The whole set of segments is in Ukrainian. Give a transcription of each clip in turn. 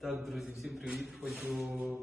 Так, друзі, всім привіт. Хочу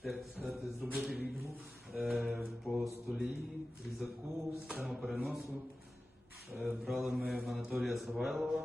так сказати, зробити відгук е, по столі, різаку, систему переносу. Е, брали ми в Анатолія Савайлова,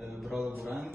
е, брали в.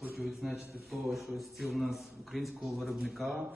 Хочу відзначити того, що стіл у нас українського виробника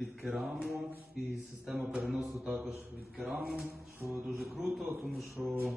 від Кераму і система переносу також від Кераму, що дуже круто, тому що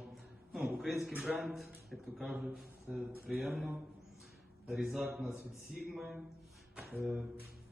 ну, український бренд, як то кажуть, це приємно. Різак у нас від Сігми. Е,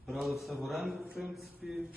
Брали все в оренду, в принципі,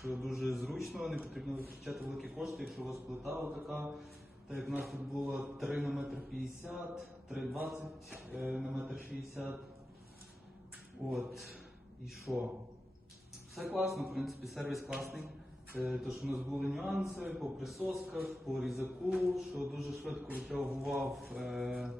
що дуже зручно, не потрібно витрачати великі кошти, якщо у вас плита така. Так як в нас тут було 3 на метр 50, 3,20 е, на метр 60. От. І що? Все класно, в принципі, сервіс класний. Е, То, що у нас були нюанси по присосках, по різаку, що дуже швидко відреагував е,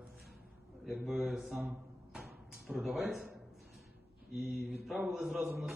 якби сам продавець. І відправили зразу нас,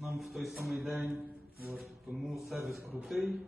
нам в той самий день. От, тому сервіс крутий.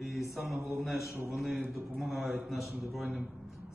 І саме головне, що вони допомагають нашим Збройним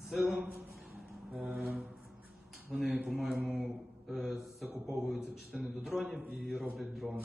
силам. Е, Вони, по-моєму, е, закуповують запчастини до дронів і роблять дрони.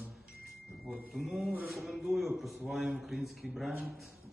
От, тому рекомендую, просуваємо український бренд,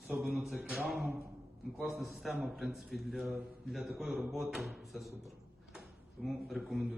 особливо це керамо. Ну, Класна система, в принципі, для, для такої роботи все супер. Тому рекомендую.